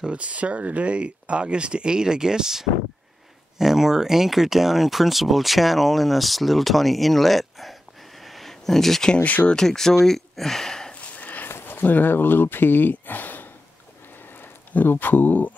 So it's Saturday, August 8, I guess. And we're anchored down in Principe Channel in this little tiny inlet. And I just came ashore to take Zoe. Let her have a little pee. Little poo.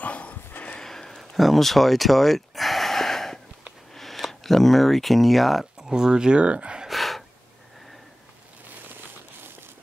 Almost high tide. The American yacht over there.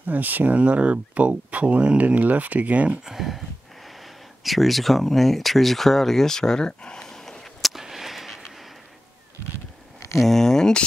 I seen another boat pull in, then he left again. Three's a company, three's a crowd, I guess, rather. And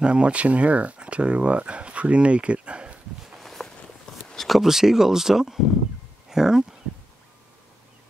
not much in here, I tell you what, pretty naked. There's a couple of seagulls though, here.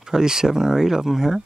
Probably seven or eight of them here.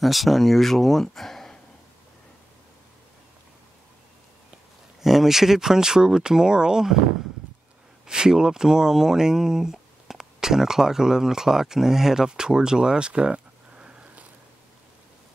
That's an unusual one. And we should hit Prince Rupert tomorrow. Fuel up tomorrow morning, 10 o'clock, 11 o'clock, and then head up towards Alaska.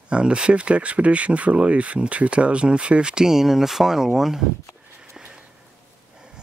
On the fifth expedition for life in 2015, and the final one.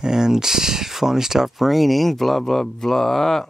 And finally stopped raining, blah, blah, blah.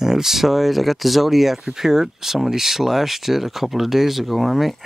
And outside, I got the Zodiac repaired. Somebody slashed it a couple of days ago on me.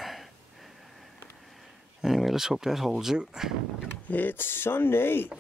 Anyway, let's hope that holds out. It's Sunday,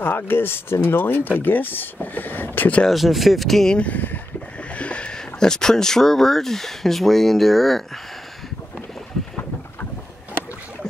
August 9th, I guess, 2015. That's Prince Rupert. He's way in there.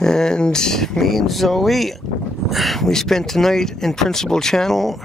And me and Zoe, we spent the night in Principe Channel.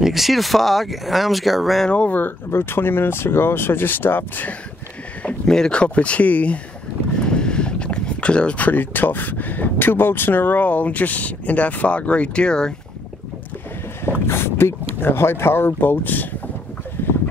You can see the fog. I almost got ran over about 20 minutes ago, so I just stopped, made a cup of tea because that was pretty tough. Two boats in a row, just in that fog right there. Big, uh, high-powered boats,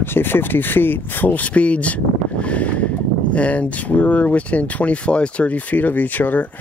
say 50 feet, full speeds, and we were within 25, 30 feet of each other.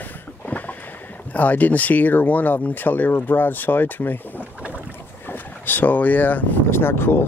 I didn't see either one of them until they were broadside to me. So yeah, that's not cool.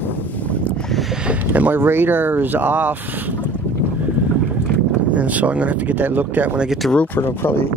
And my radar is off and so I'm gonna have to get that looked at when I get to Rupert. I'll probably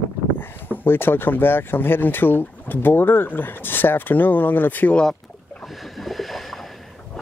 wait till I come back. I'm heading to the border this afternoon. I'm gonna fuel up.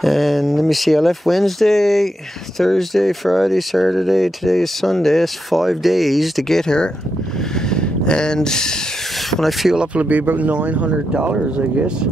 And let me see, I left Wednesday, Thursday, Friday, Saturday, today is Sunday. It's five days to get here. And when I fuel up, it'll be about $900, I guess.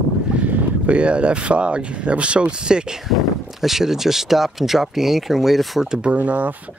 But yeah, that fog, that was so thick. I should have just stopped and dropped the anchor and waited for it to burn off.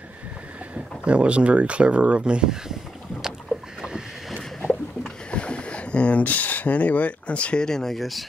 That wasn't very clever of me. And anyway, let's head in, I guess.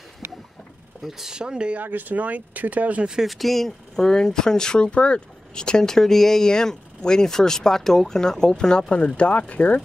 It's Sunday, August 9th, 2015. We're in Prince Rupert. It's 10:30 a.m. Waiting for a spot to open up, open up on the dock here.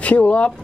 Fuel up,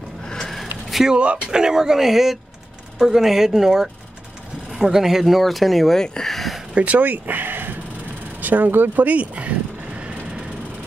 fuel up, and then we're gonna head. We're gonna head north. We're gonna head north anyway. Right, Zoe. Sound good, buddy?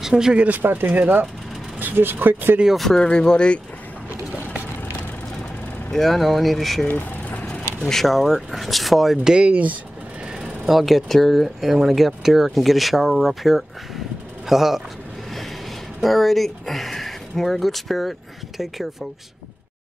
As soon as we get a spot to head up, so just a quick video for everybody. Yeah, I know I need a shave and a shower. It's five days. I'll get there, and when I get up there, I can get a shower up here. Haha. Alrighty, we're in good spirit. Take care, folks.